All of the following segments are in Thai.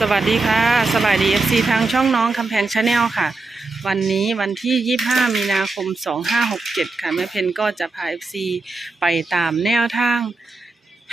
สวัสดีค่ะสวัสดี FC ทางช่องน้องคำแพงชาแนลค่ะ วันนี้วันที่ 25 มีนาคม 2567 ค่ะ แม่เพนก็จะพา FC ไปตามแนวทาง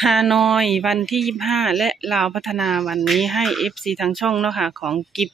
ฮานอยวันที่ 25 และลาวพัฒนาวันนี้ให้ FC ทางช่องเนาะค่ะของกิฟ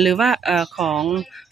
หรือว่าอของ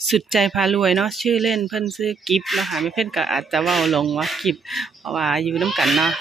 สุดใจพารวยเนาะชื่อเล่นเพิ่นซื้อกิฟเนาะค่ะแม่เพนก็อาจจะว้าลงว่ากิฟเพราะว่าอยู่น้ำกันเนาะ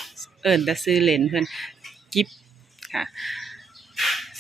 เอิ้นแต่ซื้อเล่นเพิ่นกิฟค่ะ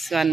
ส่วน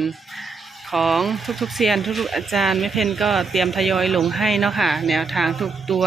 ของทุกๆเซียนทุกๆอาจารย์แม่เพนก็เตรียมทยอยลงให้เนาะค่ะ แนวทางทุกตัว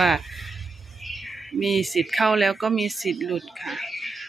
มีสิทธิ์เข้าแล้วก็มีสิทธิ์หลุดค่ะ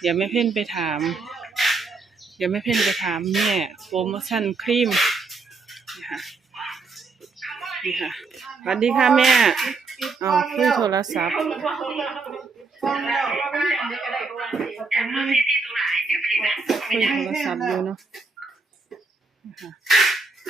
เดี๋ยวแม่เพนไปถาม เดี๋ยวแม่เพนไปถามแม่โปรโมชั่นครีมนี่ค่ะนี่ค่ะสวัสดีค่ะแม่เอาคุยโทรศัพท์คุยโทรศัพท์อยู่เนาะนะ คะ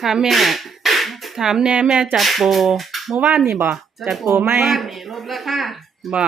ค่ะแม่ ถามแน่แม่จัดโปรเมื่อวานนี่บ่จัดโปรไหมบ้านนี่ลดราคาบ่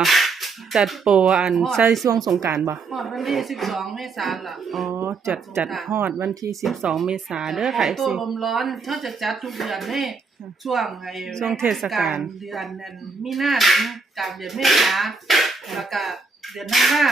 จัดโปรอันใส่ช่วงสงกรารบ่ฮอดวันที่สิบสองเมษายนล่ะอ๋อจัดจัดฮอดวันที่สิบสองเมษาเด้อค่ะตัวสิลมร้อนเขาจะจัดทุกเดือนนี่ค่ะช่วงไอ้ช่วงเทศกาลลงเดือนนั้นมีนาถึงกลางเดือนเมษาแล้วก็เดือนธันวา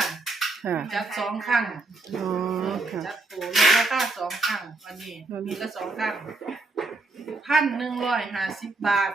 ค่ะจัดสองครั้งอ๋อค่ะจัด นนี้มีละสองครั้งพันหนึ่งร้อยห้าสิบบาท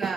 ก็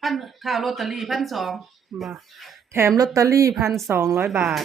พันค่าลอตเตอรี่พันสองบ่แถมลอตเตอรี่พันสองร้อยบาท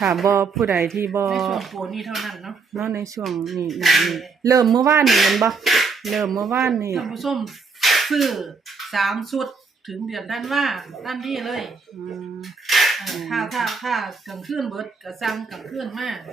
ถามบ่ผู้ใดที่บ่ในช่วงโปรนี้เท่านั้นเนาะเนาะในช่วงนี้นี้นี้เริ่มเมื่อวานนี่แมันบ่เริ่มเมื่อวานนี่ท่านผู้ชมซื้อสามชุดถึงเดือนด้านว่าด้านนี้เลยอืม เออถ้าถ้าถ้ากลางคืนเบิดก็สั่งกลางคืนมาเอ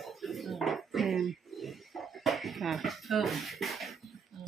อแม่น ค่ะเพิ่ม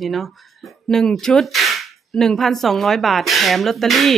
นี่เนาะหนึ่งชุดหนึ่งพันสองร้อยบาทแถมลอตเตอรี่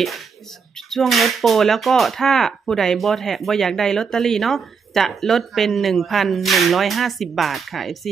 ช่วงลดโปรแล้วก็ถ้าผู้ใดบ่แถมบ่อยากได้ลอตเตอรี่เนาะจะลดเป็นหนึ่งพันหนึ่งร้อยห้าสิบบาทค่ะ FC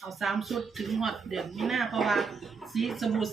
เอาสามชุดถึงหมดเดือนมีนาเพราะว่าสีสมุด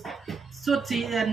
ชุดสีเดือน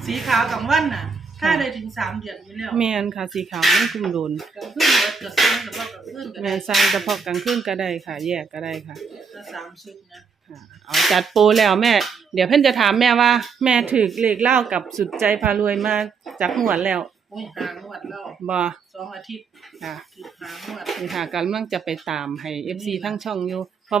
สีขาวกลางวันน่ะ ถ้าได้ถึงสามเดือนอยู่แล้วแม่นค่ะสีขาวมันคุมโดนกลางคืนเบิดก็สั่งแต่ว่ากลางคืนก็แม่ได้นสั่งเฉพาะกลางคืนก็ได้ค่ะ แยกก็ได้ค่ะถ้าสามชุดนะค่ะเอาจัดโปรแล้วแม่ เดี๋ยวเพิ่นจะถามแม่ว่า แม่ถือเลขเล่ากับสุดใจพารวยมาจากหวนแล้วโอ้ยหางวดแล้วบ่สองอาทิตย์ค่ะคือหางวดนี่ค่ะกำลังจะไปตามให้ FC ทั้งช่องอยู่เพราะ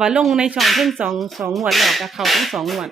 ว่าลงในช่องเพิ่งสองสองงวดแล้วก็เข้าทั้งสองงวด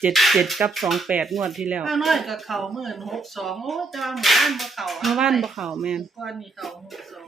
เจ็ดเจ็ดกับสองแปดงวดที่แล้วข้างน้อยกับเขาหมื่นหกสองโอ้แต่ว่าหมู่บ้านบ่เขาะเมื่อวานบ่เข้าแม่นก้อนนี่เขาหกสอง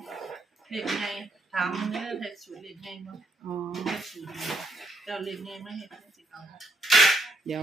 เล็กไงถามมึงเนี่ยเฮ็ดสูตรเล็กไงมั้งอ๋อเฮ็ดสูตรเจ้าเล็กไงมาเฮ็ดจังสิเขาเดี๋ยว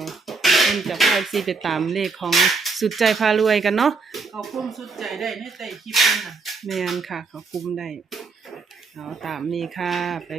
เพิ่นจะพา FC ไปตามเลขของสุดใจพารวยกันเนาะเขาคุ้มสุดใจได้ในใต้คลิปเพิ่นน่ะแม่นค่ะ เขาคุมได้เอาตามนี้ค่ะไป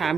ถาม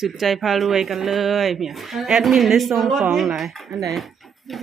สุดใจพารวยกันเลยเนี่ยแอดมินได้ส่งของหลายอันไหน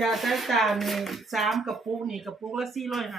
ยาสายตานี่สามกระปุกนี่กระปุกละ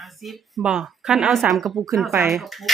450บ่ขั้นเอาสามกระปุกขึ้นไปเอาสามกระปุก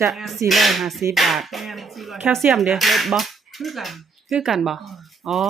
จะสี่ร้อยห้าสิบบาทแม่น450แคลเซียมเด้อลดบ่คือกันคือกันบ่อืมอ๋อ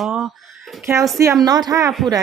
แคลเซียมเนาะถ้าผู้ใด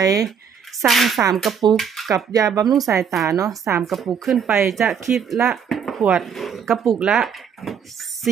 สั่งสามกระปุกกับยาบำรุงสายตาเนาะสามกระปุกขึ้นไปจะคิดละ ขวดกระปุกละ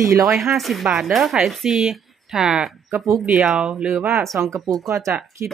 450 บาทเด้อค่ะ FC ถ้ากระปุกเดียว หรือว่าสองกระปุกก็จะคิด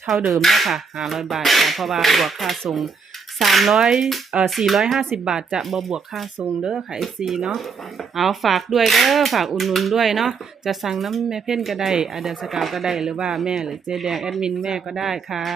เท่าเดิมเนะค่ะห้าร้อยบาทค่ะเพราะว่าบวกค่าส่ง สามร้อยเอ่อสี่ร้อยห้าสิบบาทจะบ่บวกค่าส่งเด้อค่ะ FC เนาะเอาฝากด้วยเด้อฝากอุ่นนุนด้วยเนาะจะสั่งน้ำแม่เพ่นก็ได้อาเดนสกาวก็ได้หรือว่าแม่หรือเจ๊แดงแอดมินแม่ก็ได้ค่ะ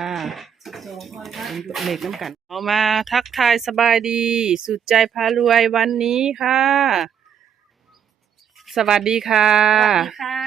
สองร้อยบาทเป็นเลขน้ำกันเอามาทักทายสบายดี สุดใจพารวยวันนี้ค่ะ สวัสดีค่ะสวัสดีค่ะ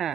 ค่ะ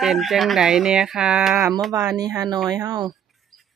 เป็นจังไดเนี่ยค่ะ เมื่อวานนี้ฮานอยเฮา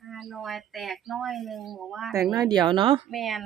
ฮานอยแตกน้อยหนึ่งบอกว่าแต่งน้อยเดียวเนาะแมน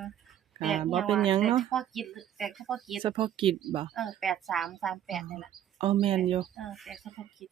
ค่ะบ่เป็นหยังเนาะแตกเฉพาะกิจแตกเฉพาะกิจเฉพาะกิจบ่เออแปดสามสามแปดนี่แหละเอาแม่นอยู่เออแตกเฉพาะกิจ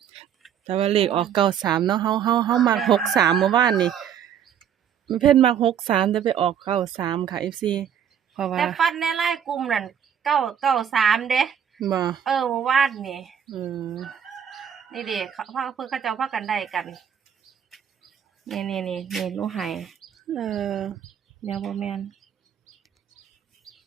แต่ว่าเลขออกเก้าสามเนาะเฮาเฮาเฮามักหกสามเมื่อวานนี่มันเพิ่นมักหกสามแต่ไปออกเก้าสามค่ะ FC เพราะว่าแต่ฟันในไล่กลุ่มนั่นเก้าเก้าสามเด้บ่เออเมื่อวานนี่เออนี่เด็กเขาพาเพื่อเขาเจ้าพากันได้กัน นี่นี่นี่นี่หนูใหายเออเดี๋ยวบ่แมน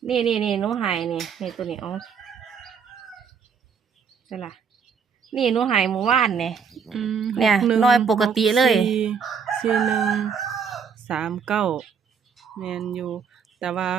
นี่นี่นี่หนูใหายนี่นี่ตัวนี้อ๋อใช่ล่ะนี่หนูหายหมู่บ้านเนี่ย อืมเนี่ยหกหงรอยปกติเลย หสี่สี่หนึ่งสามเก้าแมนอยู่ แต่ว่า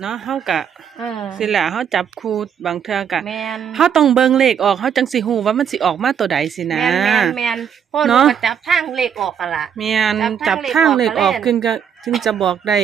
เนาะเฮากะเออสิแหละเฮาจับคู่บางเทื่อกะแมนเฮาต้องเบิ่งเลขออกเฮาจังสิฮู้ว่ามันสิออกมาตัวใดสิแมนะ นแมนแมนเพราะหนูเนาะ ก็จับทางเลขออกกันล่ะแม่นจัจับบทาทางงเลเลขขออออกกขึ้นก็ถึงจะบอกได้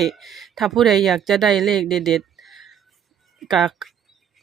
ถ้าผู้ใดอยากจะได้เลขเด็ดๆก็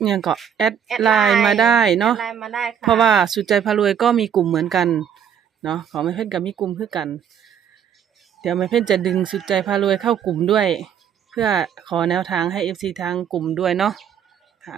เนี่ยก็แอดแอดไลน์มาได้เนาะ แอดไลน์มาได้ค่ะเพราะว่าสุดใจพารวยก็มีกลุ่มเหมือนกันเนาะของแม่เพ่นกับมีกลุ่มคือกัน เดี๋ยวแม่เพ่นจะดึงสุดใจพารวยเข้ากลุ่มด้วย เพื่อขอแนวทางให้เอฟซีทางกลุ่มด้วยเนาะค่ะ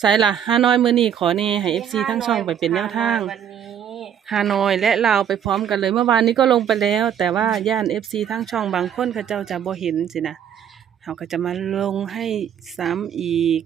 ใส่ละฮานอยมือนี้ขอนี่ให้เอฟซีทั้งช่องไปเป็นแนวทางวันนี้ฮานอยและลาวไปพร้อมกันเลยเมื่อวานนี้ก็ลงไปแล้ว แต่ว่าย่านเอฟซีทั้งช่องบางคนเขาเจ้าจะบ่เห็นสินะเขาก็จะมาลงให้ซ้ำอีก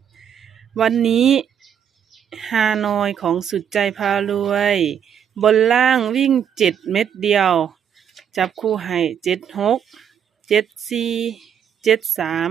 วันนี้ฮานอยของสุดใจพารวย บนล่างวิ่งเจ็ดเม็ดเดียว จับคู่ให้เจ็ดหกเจ็ดสี่ เจ็ดสาม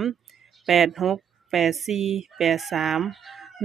แปดหกแปดสี่แปดสาม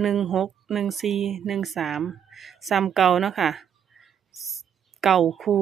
หนึ่งหกหนึ่งสี่หนึ่งสามซ้ำเก่าเนาะค่ะ เก่าคู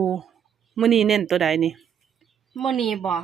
มื่อนี้เน้นตัวใดนี่มื้อนี้บ่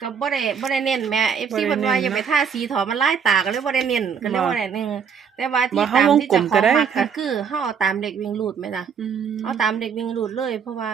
ก็บ่ได้บ่ได้เน้นแม่บ่ FC ได้เพิ่นว่าเน้นอย่าไปเนาะทาสีถอมันลายตาก็เลยบ่ได้เน้นก็เลยบ่บ่ได้นึงแต่ว่าบ่ที่เฮาตามวงที่กลเจะมขก็องได้มักค่ะก็คือเฮาเอาตามเด็กวิ่งรูดไหมล่ะอืมเอาตามเด็กวิ่งรูดเลย เพราะว่า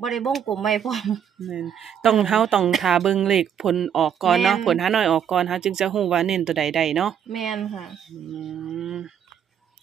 บ่ได้วงกลมไว้พร้อม แม่นต้องเฮาต้องทาเบิ่งเลขผลออกก่อนเนาะแม่น ผลหาหน่อยออกก่อนเฮาจึงจะฮู้ว่าเน้นตัวใดใดเนาะแม่นค่ะ อืม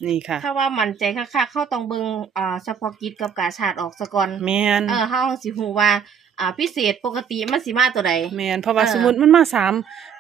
นี่ค่ะ ถ้าว่ามั่นใจคักๆเขาต้องเบิ่งอ่าเฉพาะกิจกับกาชาติออกซะก่อน แม่นเออเฮาสิฮู้ว่า อ่า พิเศษปกติมันสิมาตัวใด แม่นเพราะว่าเออ สมมุติมันมาสาม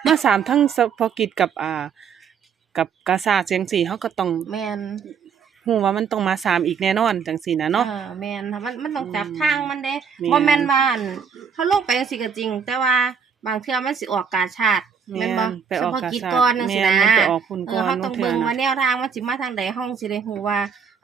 มาสามทั้งเฉพาะกิจกับอ่า กับกาซาดจังซี่เฮาก็ต้อง แม่น ฮู้ว่ามันต้องมาสามอีกแน่นอนจังซี่นะเนาะออแม่นค่ะมันมันต้องจับอืมทางมันเด้แม่นบ่แม่นว่าอั่นเขาลงไปจังซี่ก็จริง แต่ว่าบางเทื่อมันสิออกกาชาติแม่นบ่ไปออกเฉพาะกากิจซาดก่อนจังซี่แม่นะนไปออกคุณเอก่ออนเขาต้องทื่เบิ่งนะว่าแนวทางมันสิมาทางใดห้องสิได้ฮู้ว่า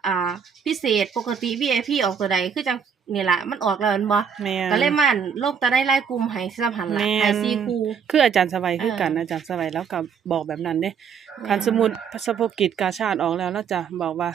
อ่า พิเศษปกติ VIP ออกตัวใดคือจัง นี่ล่ะมันออกแล้วแม่นบ่แม่นก็เลยมันลงตาได้ไล่กลุ่มให้สำหันละแม่น ให้ซีคูคืออาจารย์สบายคือเออกันอาจารย์สบายแล้วก็บอกแบบนั้นเด้คันสมมุติพสพกิจกาชาติออกแล้วแล้วจะบอกว่า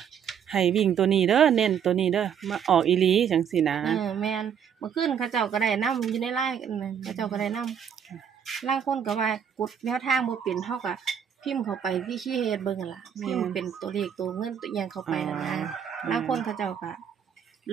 ให้วิ่งตัวนี้เด้อเน้นตัวนี้เด้อมาออกอีหลีจังซี่นะ เออแม่นเมื่อคืนเขาเจ้าก็ได้นํอยู่ในไล่กันนะเขาเจ้าก็ได้นํล่างคนก็ว่ากดแนวทางบ่เป็นเท่ากับพิมพ์เข้าไปที่ขี้เฮ็ดเบิ่งกันล่ะพิมพ์เป็นตัวเลขตัวเงินตัวอิหยังเข้าไปนั่นนะล่างคนเขาเจ้าก็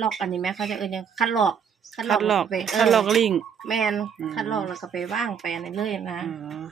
ล็อกอันนี้แม่เขาจะเอิ้นหยังคัดลอกคัดลอกไปเคัดลอกลิงก์แม่นอืมคัดลอกแล้วก็ไปว่างไปอันนั้นเลยนะอ๋อ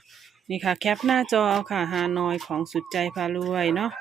นี่ค่ะ แคปหน้าจอเอาค่ะฮานอยของสุดใจพารวยเนาะ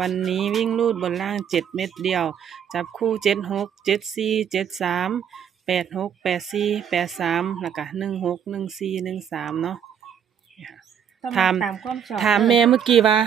วันนี้วิ่งลูดบนล่างเจ็ดเม็ดเดียว จับคู่เจ็ดหกเจ็ดสี่เจ็ดสามแปดหกแปดสี่แปดสามแล้วก็หนึ่งหกหนึ่งสี่หนึ่งสามเนาะต้อง ถาม ตามความชอบถามแม่เมื่อกี้ว่า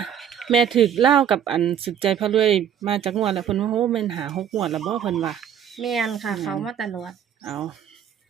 แม่ถึกเล่ากับอันสุดใจพารวยมาจากงวดแล้วเพิ่นว่าโอ้แม่นหาหกงวดแล้วบ่เพิ่นว่า แม่นค่ะ อืม เขามาตลอดเอา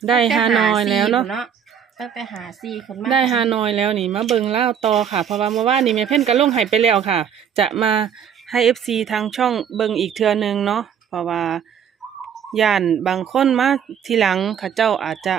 ได้ฮานอยแล้วเนาะตั้งแต่หาซีคนมาได้ฮานอยแล้วนี่มาเบิงเล่าวต่อค่ะ เพราะว่าเมื่อวานนี่แม่เพ่นก็ลงให้ไปแล้วค่ะ จะมาให้ FC ทางช่องเบิงอีกเทื่อนึงเนาะเพราะว่าย่านบางคนมาทีหลังเขาเจ้าอาจจะ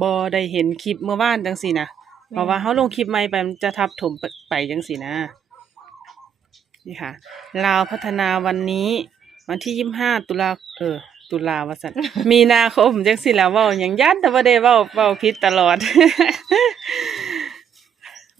บ่ได้เห็นคลิปเมื่อวานจังซี่นะ เพราะว่าเฮาลงคลิปใหม่ไปมันจะทับถมไปไปจังซี่นะ นี่ค่ะลาวพัฒนาวันนี้ วันที่ยี่สิบห้าตุลาเออ ตุลาวสันมีนาคมจังสิแล้วเว้าอย่างยันแต่ว่าได้เว้าเว้าผิดตลอด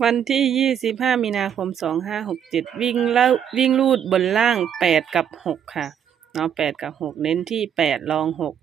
วันที่ยี่สิบห้ามีนาคมสองห้าหกเจ็ดวิ่งแล้ววิ่งลูดบนล่างแปดกับหกค่ะเนาะแปดกับหกเน้นที่แปดรองหก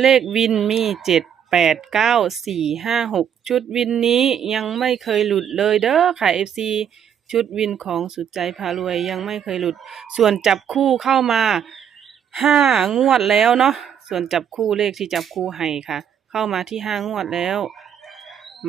เลขวินมีเจ็ด แปดเก้าสี่ห้าหกชุดวินนี้ยังไม่เคยหลุดเลยเด้อค่ะเอฟซีชุดวินของสุดใจพารวยยังไม่เคยหลุด ส่วนจับคู่เข้ามาห้างวดแล้วเนาะส่วนจับคู่เลขที่จับคู่ให้ค่ะ เข้ามาที่ห้างวดแล้ว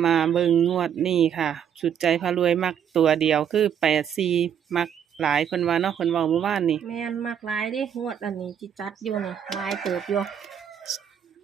มาเบิงงวดนี่ค่ะ สุดใจพารวยมักตัวเดียวคือแปดสี่มักหลายเพิ่นว่าเนาะเพิ่นว้าเมื่อวานนี่แม่นมากหลายดิงวดอันนี้จิจัดอยู่นี่หลายเติบอยู่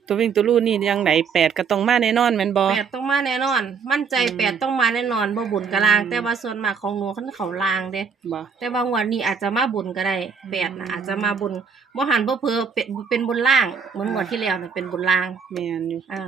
ตัววิ่งตัวลู่นี่ยังไหนแปดก็ต้องมาแน่นอนแม่นบ่แปดต้องมาแน่นอน มั่นใจอืมแปดต้องมาแน่นอนบ่บุญกะลางอืมแต่ว่าส่วนมากของหนูคันเขาลางเด้บ่แต่บางวันนี้อาจจะมาบุญก็ได้แปดนะอืมอาจจะมาบุญบ่หันบ่เพื่อเป็นเป็นบุญล่างเหมือนงวดที่แล้วน่ะเป็นบุญล่างแม่นอยู่อ่า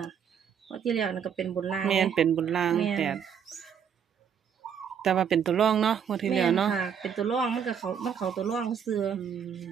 งวดที่แล้วน่ะก็เป็นบุญล่างแม่นด้เป็นบุญล่างแม่นแปดแต่ว่าเป็นตัวร่องเนาะงวดที่แล้วเนาะแม่ค่เป็นตัวร่องมันก็เขามันเขาตัวร่องเสืออืม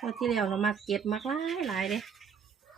งวดที่แล้วเรามักเจ็ดมักหลายหลายเด้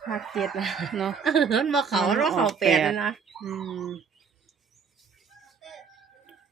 มักเจ็ดนะเนาะเออมันบ่เขามันเราอเขาอกแปดแปดเลยนะอืม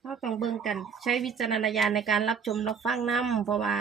เราต้องเบิ่งกันใช้วิจารณญาณในการรับชมรับฟังนํเพราะว่า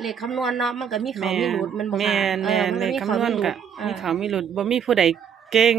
เลขคำนวณเนาะมันก็มีเขามีหลุดมันบ่แมค่ะนเอแมอนมันเลยมีคำเขานวมีณหลุกะดมีเขามีหลุดบ่มีผู้ใดเก่ง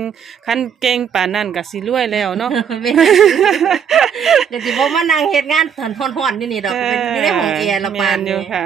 คันเก่งป่านนั้นก็สิรวยแล้วเนาะแม่นก็สิบ่มานั่งเฮ็ดงานถอนฮ้อนๆนี่นี่ดอกเป็นอยู่ในห้องแอร์ละปานแม่อนี้ยู่ค่ะ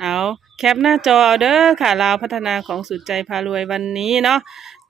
เอาแคปหน้าจอเอาเด้อค่ะลาวพัฒนาของสุดใจพารวยวันนี้เนาะ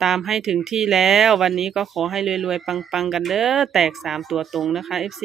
ตามให้ถึงที่แล้ววันนี้ก็ขอให้รวยๆปังๆกันเด้อแตกสามตัวตรงนะคะ FC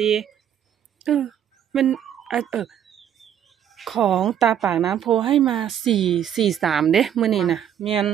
เออมันเออเออของตาปากน้ำโพให้มาสี่สี่สามเด้มื้อนี้น่ะเมียน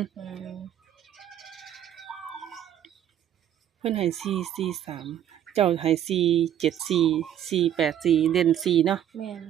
เพิ่อนให้สี่สี่สามเจ้าให้สี่เจ็ดสี่สี่แปดสี่เด่นสี่เนาะแม่น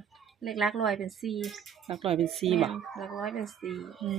เลขหลักร้อยเป็นสี่หลักร้อยเป็นสี่บ่แม่นหลักร้อยเป็นสี่อื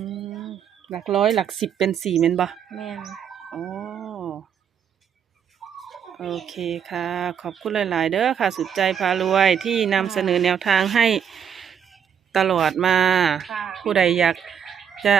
มหลักร้อยหลักสิบเป็นสี่แม่นบ่แม่นอ๋อโอเคค่ะ ขอบคุณหลาย ๆ เด้อค่ะ สุดใจพารวยที่นำเสนอแนวทางให้ตลอดมา ค่ะผู้ใดอยากจะ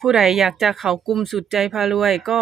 ผู้ใดอยากจะเข้ากลุ่มสุดใจพารวยก็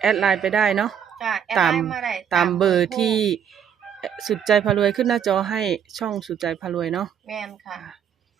แอดไลน์ไปได้เนาะ จ้ะแอดตาม ไลน์มาได้ตามเบอร์ที่ สุดใจพารวยขึ้นหน้าจอให้ช่องสุดใจพารวยเนาะแม่นค่ะ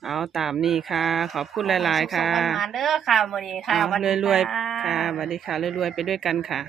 เอาตามนี้ค่ะ ขอบคุณหลาย ๆ ค่ะสุขสันต์วันๆเด้อค่ะมื้อนี้ค่ะเอาสวัสดีรวยค่ะๆค่ะสวัสดีค่ะรวยๆไปด้วยกันค่ะ